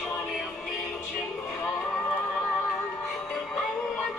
cho niềm tin chiến thắng từng ánh mắt